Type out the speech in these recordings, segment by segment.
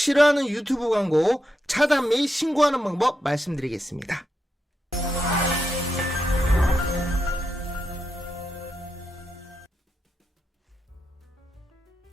싫어하는 유튜브 광고 차단 및 신고하는 방법 말씀드리겠습니다.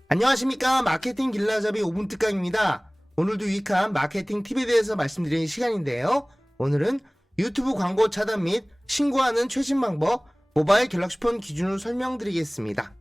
안녕하십니까 마케팅 길라잡이 5분 특강입니다. 오늘도 유익한 마케팅 팁에 대해서 말씀드리는 시간인데요. 오늘은 유튜브 광고 차단 및 신고하는 최신 방법 모바일 갤럭시폰 기준으로 설명드리겠습니다.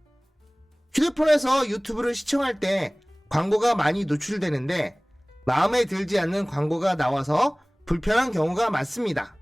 휴대폰에서 유튜브를 시청할 때 광고가 많이 노출되는데 마음에 들지 않는 광고가 나와서 불편한 경우가 많습니다.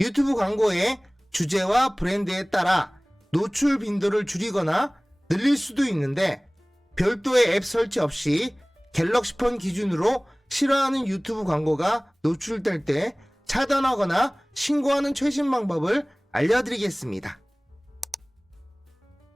유튜브 광고의 주제와 브랜드에 따라 노출 빈도를 줄이거나 늘릴 수도 있는데 별도의 앱 설치 없이 갤럭시폰 기준으로 싫어하는 유튜브 광고가 노출될 때 차단하거나 신고하는 최신 방법을 알려드리겠습니다.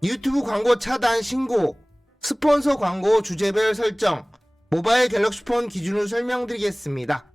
유튜브 광고 차단 신고, 스폰서 광고 주제별 설정, 모바일 갤럭시 폰 기준으로 설명드리겠습니다.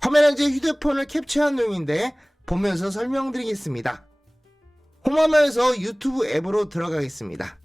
화면은 제 휴대폰을 캡처한 내용인데 보면서 설명드리겠습니다. 홈화면에서 유튜브 앱으로 들어가겠습니다.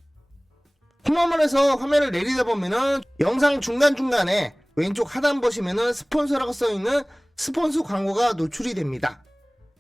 홈화면에서 화면을 내리다 보면은 영상 중간중간에 왼쪽 하단 보시면은 스폰서라고 써있는 스폰서 광고가 노출이 됩니다.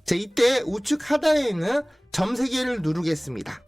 자, 이때 우측 하단에 있는 점 3개를 누르겠습니다.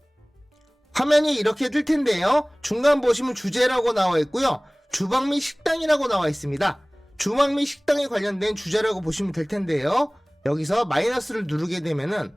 화면이 이렇게 뜰 텐데요. 중간 보시면 주제라고 나와 있고요. 주방 및 식당이라고 나와 있습니다. 주방 및 식당에 관련된 주제라고 보시면 될 텐데요. 여기서 마이너스를 누르게 되면은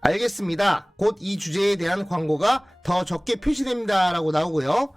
알겠습니다. 곧 이 주제에 대한 광고가 더 적게 표시됩니다. 라고 나오고요.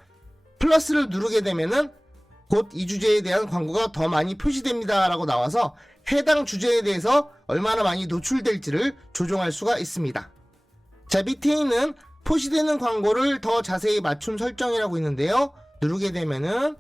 플러스를 누르게 되면은 곧 이 주제에 대한 광고가 더 많이 표시됩니다. 라고 나와서 해당 주제에 대해서 얼마나 많이 노출될지를 조정할 수가 있습니다. 자, 밑에 있는 표시되는 광고를 더 자세히 맞춤 설정이라고 있는데요. 누르게 되면은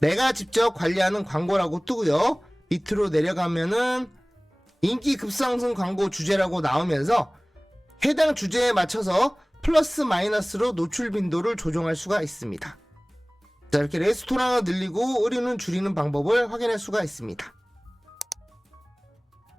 내가 직접 관리하는 광고라고 뜨고요. 밑으로 내려가면은 인기 급상승 광고 주제라고 나오면서 해당 주제에 맞춰서 플러스 마이너스로 노출 빈도를 조정할 수가 있습니다. 자, 이렇게 레스토랑을 늘리고 의류는 줄이는 방법을 확인할 수가 있습니다.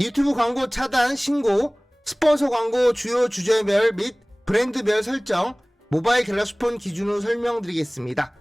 유튜브 광고 차단, 신고, 스폰서 광고 주요 주제별 및 브랜드별 설정, 모바일 갤럭시폰 기준으로 설명드리겠습니다.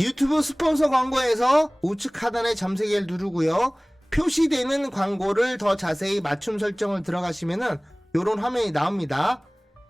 유튜브 스폰서 광고에서 우측 하단에 점 3개를 누르고요. 표시되는 광고를 더 자세히 맞춤 설정을 들어가시면은 이런 화면이 나옵니다.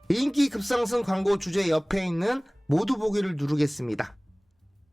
인기 급상승 광고 주제 옆에 있는 모두 보기를 누르겠습니다.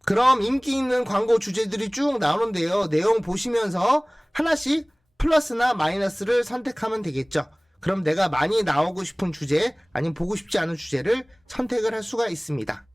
그럼 인기 있는 광고 주제들이 쭉 나오는데요. 내용 보시면서 하나씩 플러스나 마이너스를 선택하면 되겠죠. 그럼 내가 많이 나오고 싶은 주제, 아니면 보고 싶지 않은 주제를 선택을 할 수가 있습니다.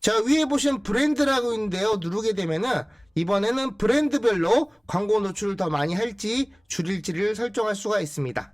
자, 위에 보시면 브랜드라고 있는데요. 누르게 되면은 이번에는 브랜드별로 광고 노출을 더 많이 할지 줄일지를 설정할 수가 있습니다.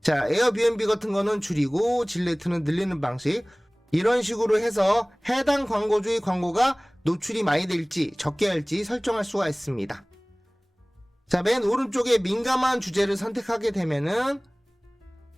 자, 에어비앤비 같은 거는 줄이고 질레트는 늘리는 방식. 이런 식으로 해서 해당 광고주의 광고가 노출이 많이 될지 적게 할지 설정할 수가 있습니다. 자, 맨 오른쪽에 민감한 주제를 선택하게 되면은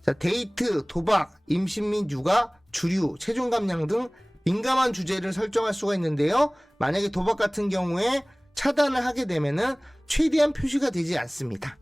자, 데이트, 도박, 임신 및 육아, 주류, 체중 감량 등 민감한 주제를 설정할 수가 있는데요. 만약에 도박 같은 경우에 차단을 하게 되면은 최대한 표시가 되지 않습니다.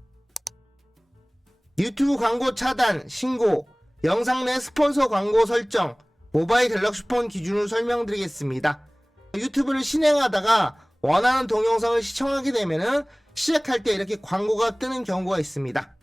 유튜브 광고 차단, 신고, 영상 내 스폰서 광고 설정, 모바일 갤럭시폰 기준으로 설명드리겠습니다. 유튜브를 실행하다가 원하는 동영상을 시청하게 되면은 시작할 때 이렇게 광고가 뜨는 경우가 있습니다.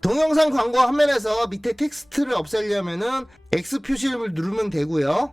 동영상 광고 화면에서 밑에 텍스트를 없애려면은 X 표시를 누르면 되고요.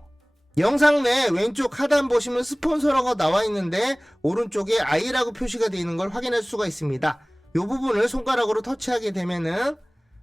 영상 내 왼쪽 하단 보시면 스폰서라고 나와 있는데 오른쪽에 I라고 표시가 되어 있는 걸 확인할 수가 있습니다. 이 부분을 손가락으로 터치하게 되면은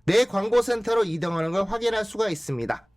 내 광고 센터로 이동하는 걸 확인할 수가 있습니다.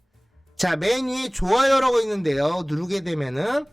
자, 맨 위에 좋아요라고 있는데요. 누르게 되면은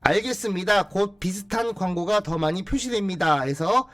알겠습니다. 곧 비슷한 광고가 더 많이 표시됩니다. 해서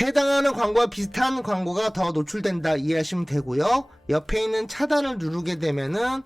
해당하는 광고와 비슷한 광고가 더 노출된다 이해하시면 되고요. 옆에 있는 차단을 누르게 되면은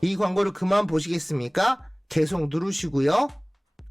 이 광고를 그만 보시겠습니까? 계속 누르시고요.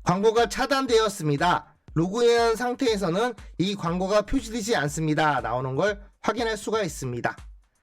광고가 차단되었습니다. 로그인한 상태에서는 이 광고가 표시되지 않습니다. 나오는 걸 확인할 수가 있습니다.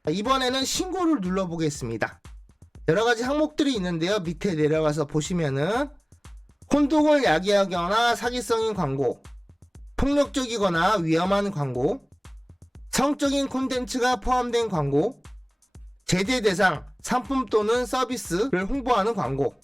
이번에는 신고를 눌러보겠습니다. 여러 가지 항목들이 있는데요. 밑에 내려가서 보시면은 혼동을 야기하거나 사기성인 광고, 폭력적이거나 위험한 광고, 성적인 콘텐츠가 포함된 광고, 제재 대상, 상품 또는 서비스를 홍보하는 광고,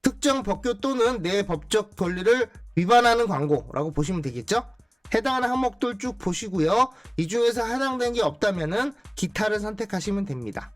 특정 법규 또는 내 법적 권리를 위반하는 광고라고 보시면 되겠죠? 해당하는 항목들 쭉 보시고요. 이 중에서 해당된 게 없다면은 기타를 선택하시면 됩니다.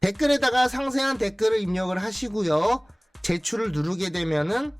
댓글에다가 상세한 댓글을 입력을 하시고요. 제출을 누르게 되면은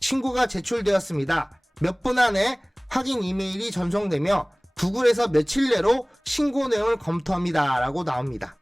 신고가 제출되었습니다. 몇 분 안에 확인 이메일이 전송되며 구글에서 며칠 내로 신고 내용을 검토합니다. 라고 나옵니다.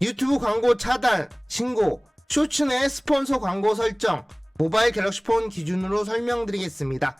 유튜브 광고 차단, 신고, 쇼츠 내 스폰서 광고 설정, 모바일 갤럭시 폰 기준으로 설명드리겠습니다.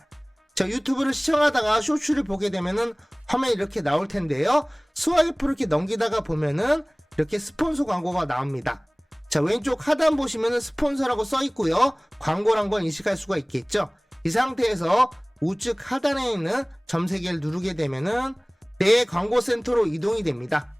자, 유튜브를 시청하다가 쇼츠를 보게 되면은 화면이 이렇게 나올 텐데요. 스와이프를 이렇게 넘기다가 보면은 이렇게 스폰서 광고가 나옵니다. 자, 왼쪽 하단 보시면은 스폰서라고 써 있고요. 광고란 걸 인식할 수가 있겠죠. 이 상태에서 우측 하단에 있는 점세 개를 누르게 되면은 내 광고 센터로 이동이 됩니다.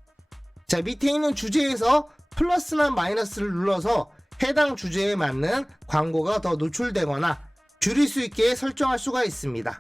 자, 밑에 있는 주제에서 플러스나 마이너스를 눌러서 해당 주제에 맞는 광고가 더 노출되거나 줄일 수 있게 설정할 수가 있습니다.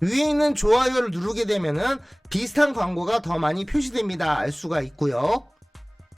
위에 있는 좋아요를 누르게 되면은 비슷한 광고가 더 많이 표시됩니다. 알 수가 있고요.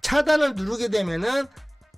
차단을 누르게 되면은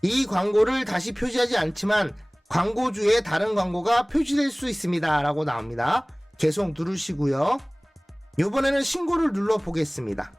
이 광고를 다시 표시하지 않지만 광고주에 다른 광고가 표시될 수 있습니다. 라고 나옵니다. 계속 누르시고요. 이번에는 신고를 눌러 보겠습니다.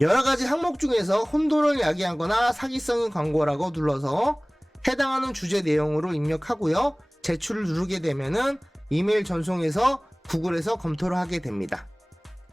여러 가지 항목 중에서 혼돈을 야기하거나 사기성인 광고라고 눌러서 해당하는 주제 내용으로 입력하고요. 제출을 누르게 되면은 이메일 전송해서 구글에서 검토를 하게 됩니다.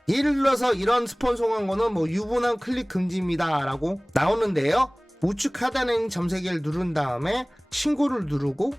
이를 눌러서 이런 스폰서 광고는 뭐 유분한 클릭 금지입니다 라고 나오는데요. 우측 하단에 있는 점세 개를 누른 다음에 신고를 누르고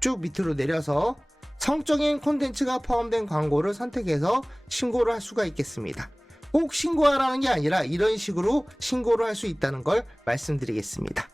쭉 밑으로 내려서 성적인 콘텐츠가 포함된 광고를 선택해서 신고를 할 수가 있겠습니다. 꼭 신고하라는 게 아니라 이런 식으로 신고를 할 수 있다는 걸 말씀드리겠습니다.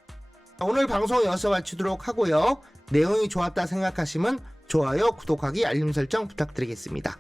오늘 방송 여기서 마치도록 하고요. 내용이 좋았다 생각하시면 좋아요, 구독하기, 알림 설정 부탁드리겠습니다.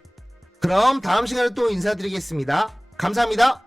그럼 다음 시간에 또 인사드리겠습니다. 감사합니다.